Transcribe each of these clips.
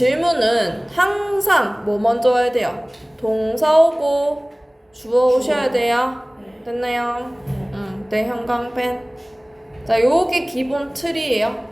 질문은 항상 뭐 먼저 해야 돼요? 동사 오고 주어 오셔야 돼요. 네. 됐나요? 응, 네, 형광펜. 자, 요게 기본 틀이에요.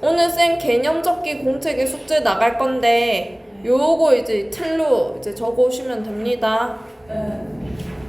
오늘 쌤 개념 적기 공책에 숙제 나갈 건데, 요거 이제 틀로 이제 적어 오시면 됩니다. 네.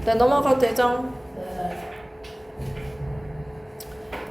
네, 넘어가도 되죠? 네.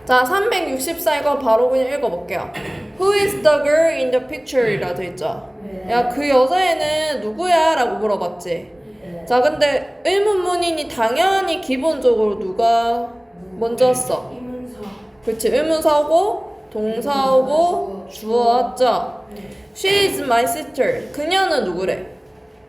자, 364 이거 바로 그냥 읽어볼게요. Who is the girl in the picture? 이라 돼 있죠. 네. 야, 그 여자애는 누구야? 라고 물어봤지. 네. 자, 근데 의문문이니 당연히 기본적으로 누가 먼저 써? 이문사. 그치, 의문사고, 동사하고, 주어 왔죠? 네. She is my sister. 그녀는 누구래?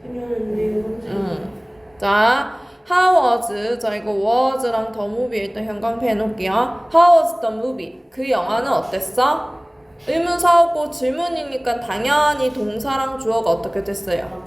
음. 자, how was, 자, 이거 was랑 the movie 일단 형광펜 해놓을게요. How was the movie? 그 영화는 어땠어? 의문사하고 질문이니까 당연히 동사랑 주어가 어떻게 됐어요?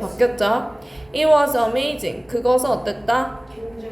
바뀌었죠? It was amazing. 그것은 어땠다?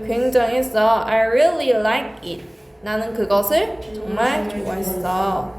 굉장했어. I really like it. 나는 그것을 정말 좋아했어.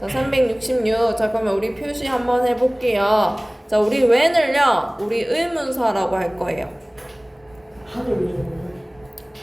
자, 366. 자, 그러면 우리 표시 한번 해볼게요. 자, 우리 when을요, 우리 의문사라고 할 거예요.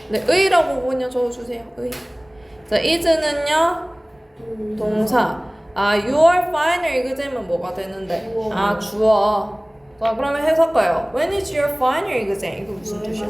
네, 의라고 그냥 적어주세요. 의. 자, is는요, 동사. 아, your final exam은 뭐가 되는데? 아, 주어. 자, 그러면 해석해요. When is your final exam? 이거 무슨 뜻이야?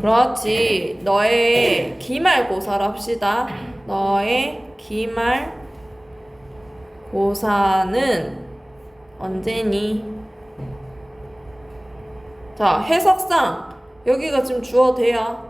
그렇지. 너의 기말고사를 합시다. 너의 기말고사는 언제니? 자, 해석상 여기가 지금 주어 돼요.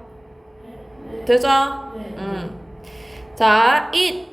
되죠? 네. 음. 자, it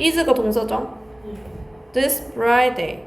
is가 동사죠. This Friday.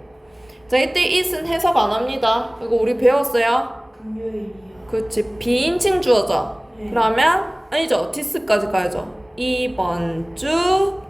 자, 이때 it은 해석 안 합니다. 이거 우리 배웠어요. 금요일이야. 그렇지 비인칭 주어죠. 네. 그러면 아니죠. 디스까지 가야죠. 이번 주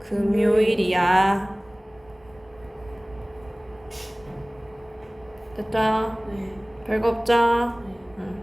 금요일이야. 됐죠? 네. 별거 없죠? 네. 음.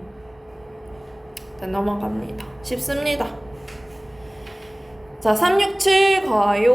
자, 넘어갑니다. 쉽습니다. 자, 367 가요.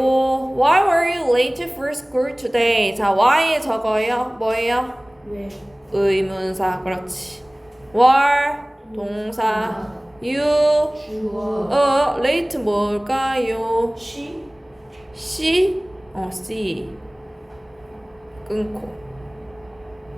Why were you late for school today? 자, why에 적어요. 뭐예요? 왜? 의문사. 그렇지. were 동사. you 주어. 어, late 뭘까요? 시. C 어 C 끊고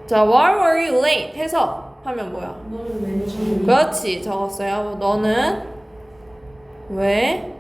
자 why were you late 해서 하면 뭐야? 너는 왜 늦었니? 그렇지 적었어요 너는 왜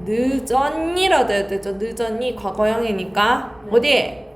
늦었니라 돼야 되죠 늦었니 과거형이니까 네. 어디에?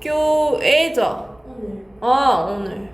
학교에죠 오늘. 아 오늘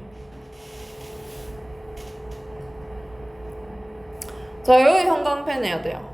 자 여기 형광펜 해야 돼요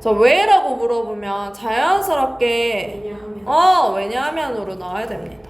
자 왜라고 물어보면 자연스럽게 왜냐하면. 어, 왜냐하면으로 나와야 됩니다.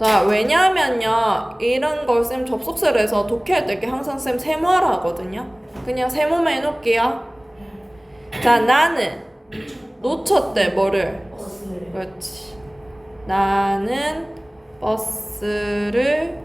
자, 왜냐하면요, 이런 걸 쌤 접속사를 해서 독해할 때 이렇게 항상 쌤 세모하라 하거든요. 그냥 세모만 해놓을게요. 자, 나는 놓쳤대, 뭐를? 버스를. 그렇지. 나는 버스를,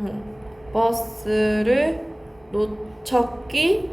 응, 버스를 놓쳤기.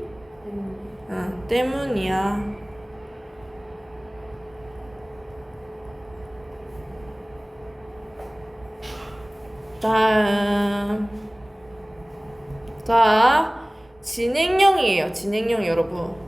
응, 때문이야. 다음. 자, 진행형이에요. 진행형 여러분.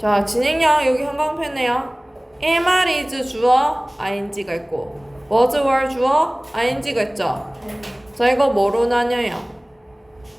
자, 진행형 여기 형광펜에요. am, is 주어, ing가 있고 was, were 주어, ing가 있죠. 네. 자, 이거 뭐로 나뉘어요?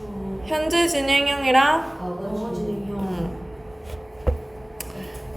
어. 현재 진행형이랑. 음.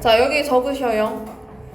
자 여기 적으셔요.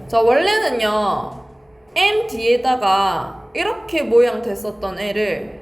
자 원래는요 m 뒤에다가 이렇게 모양 됐었던 애를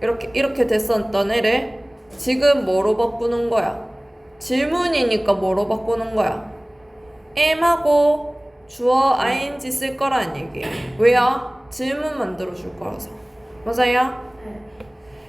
이렇게 이렇게 됐었던 애를 지금 뭐로 바꾸는 거야? 질문이니까 뭐로 바꾸는 거야? m하고 주어 ing 쓸 거라는 얘기예요. 왜요? 질문 만들어 줄 거라서. 맞아요? 네.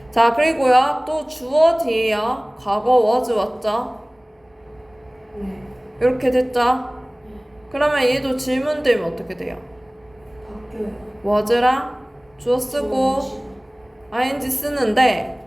자 그리고요 또 주어 뒤에요 과거 was 왔죠? 네. 이렇게 됐죠? 그러면 얘도 질문 되면 어떻게 돼요? 바뀌어요. was랑 주어 쓰고 ing 쓰는데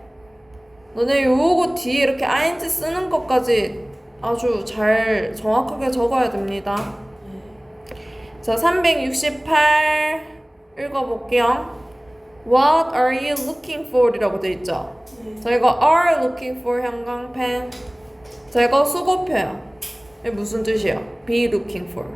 너네 요거 뒤에 이렇게 ing 쓰는 것까지 아주 잘 정확하게 적어야 됩니다. 네. 자, 368 읽어볼게요. What are you looking for? 이라고 돼 있죠. 네. 자, 이거 are looking for 형광펜. 자, 이거 수고표요. 이게 무슨 뜻이에요? be looking for.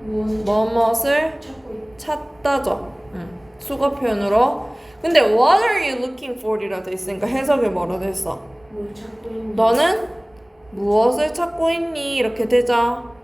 무엇을 찾고 있 찾다죠. 응. 수거 표현으로. 근데 what are you looking for? 이라 돼 있으니까 해석이 뭐라 돼 있어? 뭘 찾고 있는 너는 무엇을 찾고 있니? 이렇게 되죠.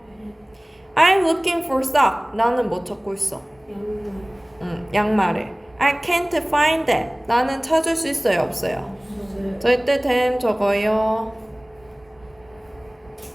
I'm looking for sock. 나는 뭐 찾고 있어? 양말 응, 양말을. I can't find that. 나는 찾을 수 있어요, 없어요? 없어요. 자, 이때 댐 적어요.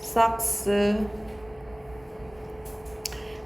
삭스.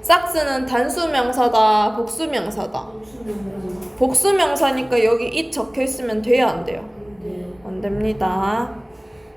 삭스는 단수 명사다, 복수 명사다. 없으면 복수 명사니까 여기 it 적혀 있으면 돼요, 안 돼요? 네. 안 됩니다.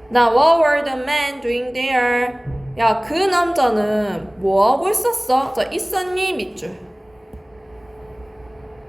나 what were the men doing there? 야, 그 남자는 뭐 하고 있었어? 자, 있었니? 밑줄.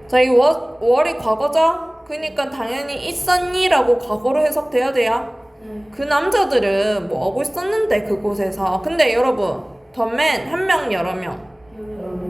자, 이 what, what이 과거죠? 그러니까 당연히 있었니라고 과거로 해석돼야 돼요. 네. 그 남자들은 뭐 하고 있었는데 그곳에서. 근데 여러분, the man 한 명, 여러 명,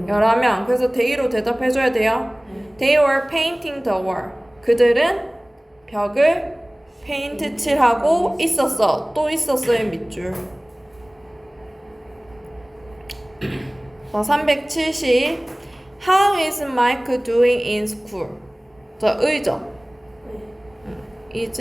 여러 명. 그래서 대의로 대답해줘야 돼요. 네. They were painting the wall. 그들은 벽을 페인트 칠하고 있었어. 또 있었어의 밑줄. 자, 370. How is Mike doing in school? 자, 의죠. 네. is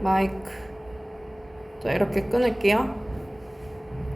Mike. 자, 이렇게 끊을게요.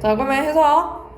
자, 그러면 해서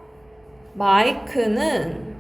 마이크는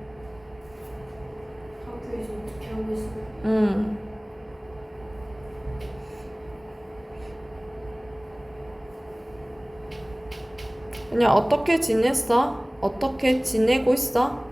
그냥 어떻게 지냈어? 어떻게 지내고 있어?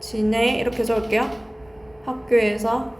지내 이렇게 적을게요. 학교에서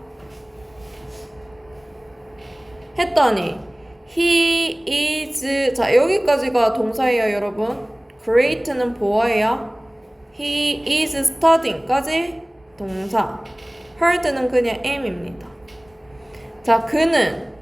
했더니 he is 자 여기까지가 동사예요, 여러분. great는 보어예요. he is studying까지 동사. Heard는 그냥 am입니다. 자, 그는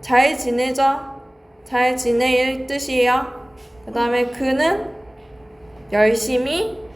잘 지내죠? 잘 지내일 뜻이에요. 그 다음에 그는 열심히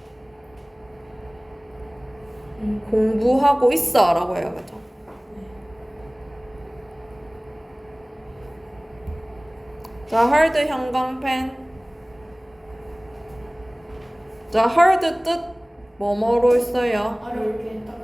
음. 공부하고 있어 라고 해요. 그죠? 자, hard 형광펜. 자, hard 뜻 뭐뭐로 있어요? 어렵게 딱딱한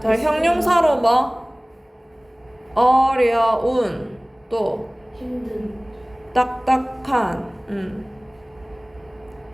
자, 형용사로 뭐? 어려운, 또 힘든 딱딱한, 음.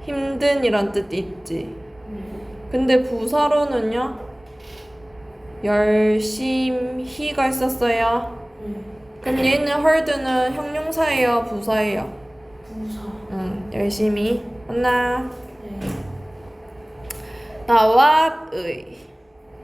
힘든이란 뜻 있지. 네. 근데 부사로는요, 열심히가 있었어요. 네. 그럼 얘는 hard는 형용사예요, 부사예요. 부사 음, 열심히. 맞나? 네. 나 what의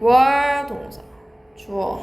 월 동사. 주어.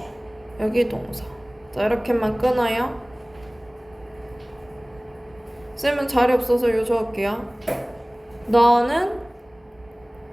여기 동사. 자 이렇게만 끊어요. 쌤은 자리 없어서 요 적을게요. 너는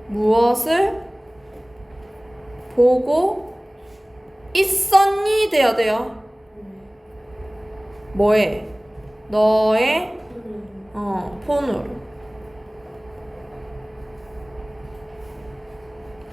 무엇을 보고 있었니? 돼야 돼요. 네. 뭐에? 너의? 어, 폰으로.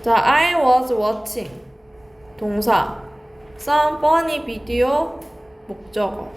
자, I was watching. 동사. some funny video. 목적어.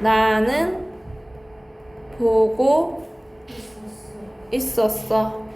나는 보고 있었어.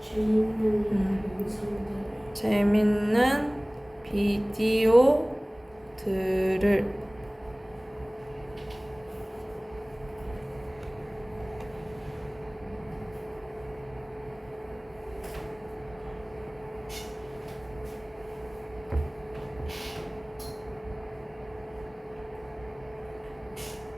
재밌는 음. 영상들 재밌는 비디오들을.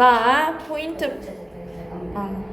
나 포인트 어.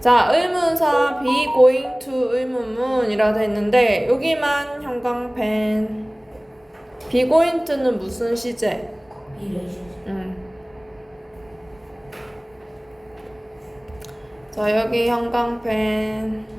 자, 의문사 be going to 의문문이라 돼 있는데 여기만 형광펜. be going to는 무슨 시제? 음. 자, 여기 형광펜.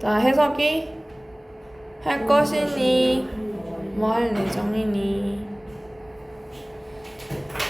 자, 해석이 할 것이니 뭐 할 예정이니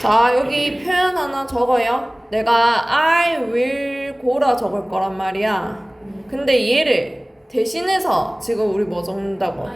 자, 여기 표현 하나 적어요. 내가 I will go라 적을 거란 말이야. 근데 얘를 대신해서 지금 우리 뭐 적는다고?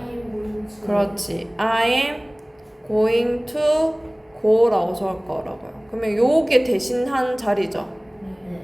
그렇지. I am going to go라고 적을 거라고요. 그러면 요게 대신한 자리죠. 네.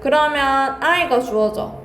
그러면 I가 주어져.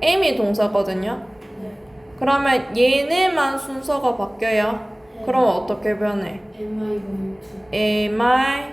네. am이 동사거든요. 네. 그러면 얘네만 순서가 바뀌어요. 그러면 어떻게 변해? Am I going to? am I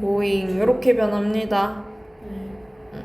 going 이렇게 변합니다. 네.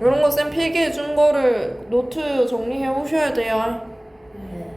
이런 거 쌤 필기해 준 거를 노트 정리해 오셔야 돼요. 네.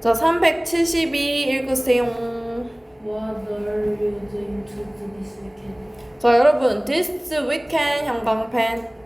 자, 372 읽으세요. What are you doing to this weekend? 자, 여러분, this weekend 형광펜.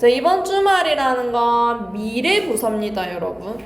자, 이번 주말이라는 건 미래 부사입니다, 여러분.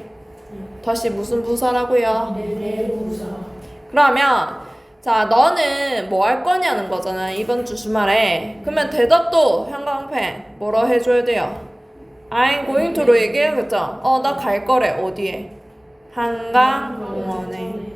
다시 무슨 부사라고요? 네. 부사. 그러면 자, 너는 뭐 할 거냐는 거잖아. 이번 주 주말에. 그러면 대답도 형광펜 뭐라 해 줘야 돼요? I'm going to로 얘기해야겠죠? 어, 나 갈 거래. 어디에? 한강공원에.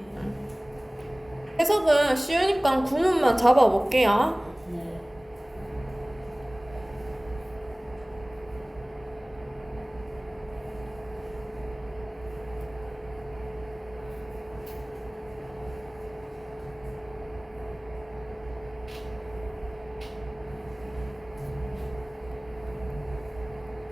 해석은 쉬우니까 구문만 잡아볼게요. 네.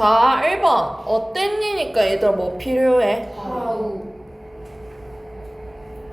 자, 1번. 어땠니니까 얘들아 뭐 필요해? How?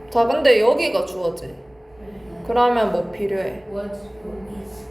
자, 근데 여기가 주어지. 네. 그러면 뭐 필요해? What is?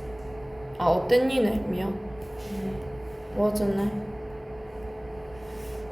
아, 어땠니네. 미안. 네. 뭐였네.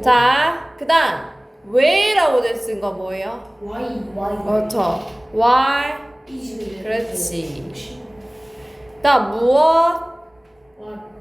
자, 그 다음. 왜라고 됐은 거 뭐예요? Why? Why? 그렇죠. why. is? 그렇지. 그 다음 무엇? What?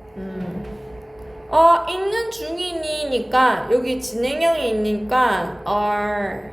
음. 어, 있는 중이니니까 여기 진행형이 있으니까 are.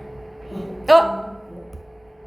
어?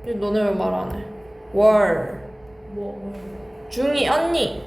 너네 왜 말 안 해? were. 뭐? 중이 언니.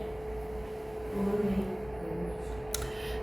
뭐?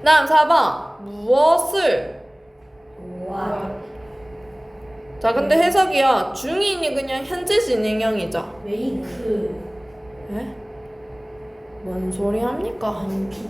다음 4번. 무엇을? 자, 근데 해석이요. 중인이 그냥 현재 진행형이죠. 에? 뭔 소리 합니까? 피.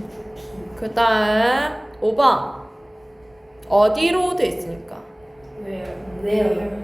그 다음 5번. 어디로 돼 있으니까. Where? Where?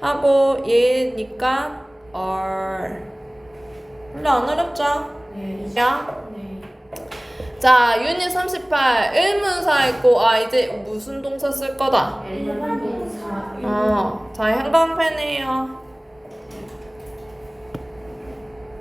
하고 얘니까 are. 별로 안 어렵죠? 네. 야. 네. 자, 유닛 38. 의문사 있고, 아, 이제 무슨 동사 쓸 거다? 일반 동사. 어, 자, 형광펜이에요.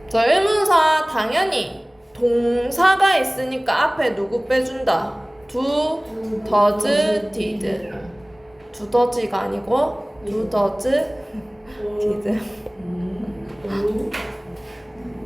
자, 의문사 당연히 동사가 있으니까 앞에 누구 빼준다? do, does, did. do does가 아니고 did.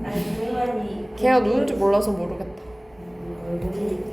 아니 동안이 걔가 누군지 몰라서 모르겠다.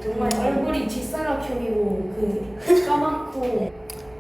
정말 얼굴이 직사각형이고 그 까맣고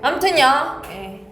아무튼요. 예.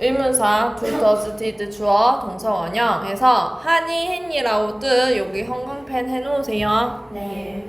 의문사 does, did 주어 동사 원형 해서 하니 했니라고 뜻 여기 형광펜 해놓으세요. 네.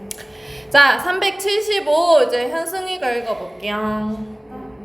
자, 375 이제 현승이가 읽어볼게요.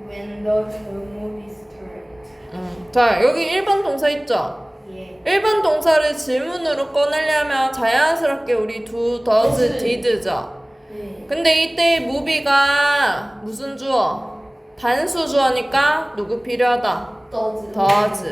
When the movie starts. 음. 자, 여기 1번 동사 있죠? 예. 1번 동사를 질문으로 꺼내려면 자연스럽게 우리 do, does, did죠? 네. 근데 이때 무비가 무슨 주어? 단수 주어니까 누구 필요하다? Does. does.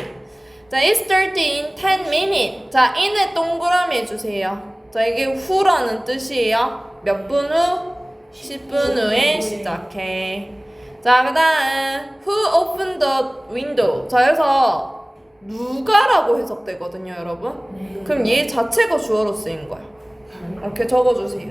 자, it's 30 in 10 minutes. 자, in에 동그라미 해주세요. 자, 이게 후라는 뜻이에요. 몇 분 후? 10분 후에 시작해. 자, 그 다음, who opened the window? 자, 여기서 누가라고 해석되거든요, 여러분. 네. 그럼 얘 자체가 주어로 쓰인 거야. 이렇게 적어주세요.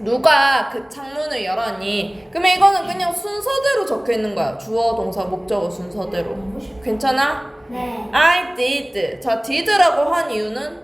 누가 그 창문을 열었니? 그러면 이거는 그냥 순서대로 적혀 있는 거야. 주어, 동사, 목적어 순서대로. 괜찮아? 네. I did. 자, did라고 한 이유는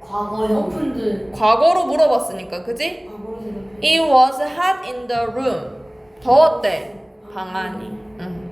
과거형. 오픈드. 과거로 물어봤으니까, 그지? 과거로 생각해. It was hot in the room. 더웠대. 방 안이. 응.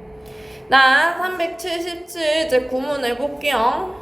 나 377 이제 구문 해 볼게요.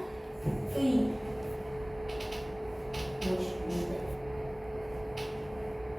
의.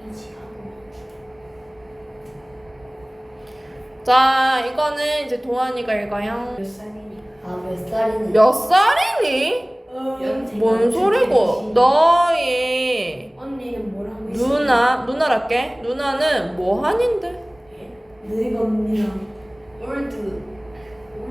이지하고. 자, 이거는 이제 도환이가 읽어요. 몇 살이니? 아, 몇 살이니? 몇 살이니? 뭔 소리고? 너희 언니는 뭘 하고 있어? 누나 누나랄게. 누나는 뭐 한인데? 내가 언니랑 올드.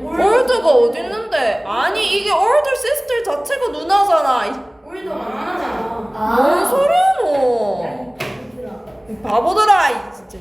올드가 어디 있는데? 아니 이게 올드 시스터 자체가 누나잖아. 이- 올드 안 하잖아. 뭔 아, 소리야 야? 이 바보들아. 이 바보들아 이 진짜.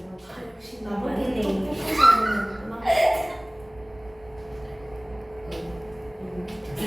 역시 나밖에 똑똑한 사람이구나. 또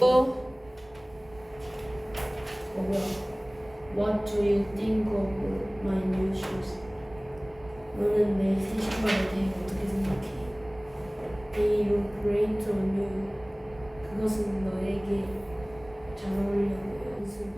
어 뭐야? What do you think of my new shoes? 너는 내 새 신발에 대해 어떻게 생각해? They look great on you. 그것은 너에게 잘 어울려요.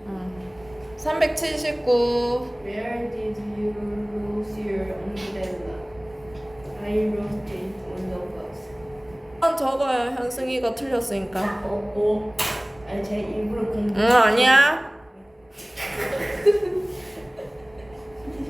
음. 379 Where did you lose your umbrella? I lost it. 한 적어요 현승이가 틀렸으니까 어? 어? 아니 제 일부러 그런 응 아니야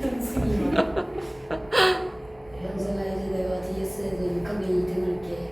현승이 현수가 이제 내가 DS에서 6학년 2등 할게.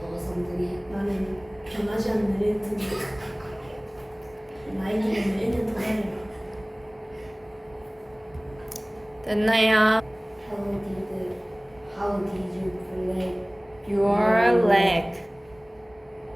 너가 3등 해. 나는 변하지 않는 레트 나에게는 애는 더 달라 됐나요? How did, how did you play? Your leg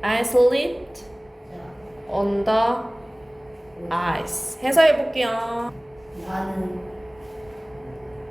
I 자, on the ice 해석해 볼게요 나는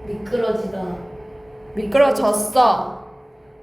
미끄러지다. 미끄러졌어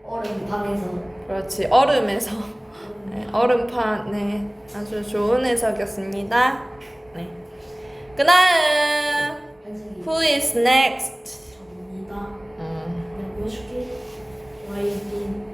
얼음방에서. 그렇지 얼음에서 네, 얼음판 네 아주 좋은 해석이었습니다 네 그다음. Who is next? 접니다 음. 보여줄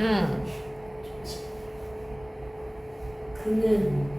음. 그는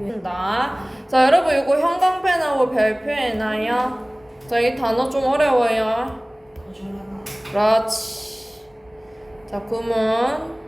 왜 나. 자, 여러분 이거 형광펜하고 별표해놔요. 자, 이 단어 좀 어려워요. 거절하다 그렇지. 자, 구문.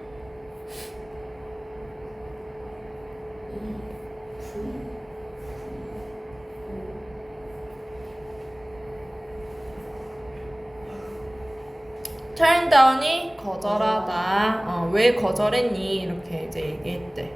Turn down이 거절하다. 어, 왜 거절했니? 이렇게 이제 얘기했대.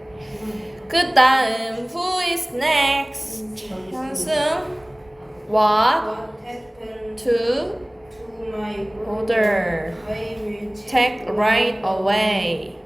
그 다음 who is next? 현승. What What happened to to my order? I will Take right away.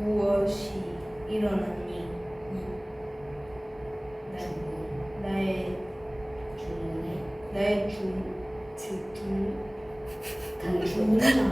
무엇이 일어났니? 나, 나의 주문에 나의 당근. 주문이잖아.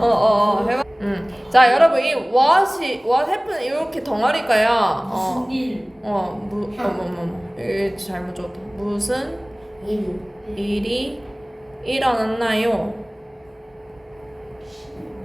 어, 어, 어, 해봐. 음. 자, 여러분, 이 what이, what happened, 이렇게 덩어리가요. 어, 무슨 일? 어, 무, 어머, 어머, 어머. 이게 잘못 적었다. 무슨 일. 일이 일어났나요?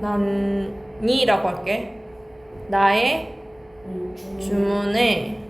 난 니라고 할게. 나의 음, 주문. 주문에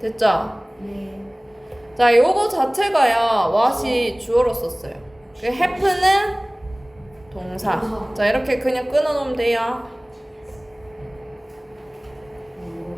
됐죠? 네. 자, 요거 자체가요. what이 주어로 썼어요. 그 happen은 동사. 동사. 자, 이렇게 그냥 끊어놓으면 돼요. 음,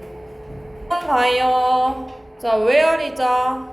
가요. 자, where이죠?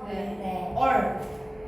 네. 네. 얼.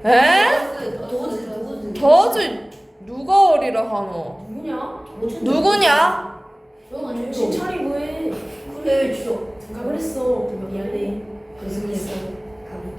에? 도즈, 도즈. 더즈 누가 어리라 하노? 누구냐? 도즈. 누구냐? 너가 정신. 차리고 해. 그래, 주죠. 누가 그랬어? 미안해. 교수님께서 감히.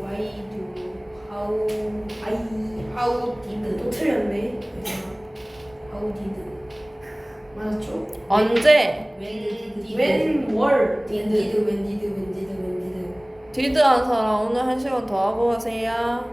Why do how I how did 또 틀렸네. How did 맞았죠? 언제? When were 웬디드, 웬디드, 웬디드, 웬디드. 디드 한 사람 오늘 한 시간 더 하고 가세요.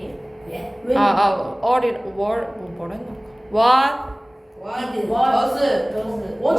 예? 예? when 아, 아, 어리, 월, 뭐, 뭐랬나? What? what did. what does does. what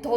더